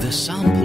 The Sample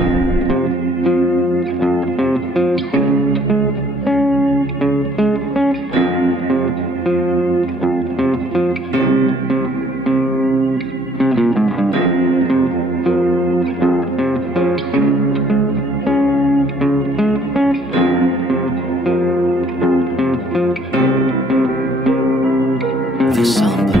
Sample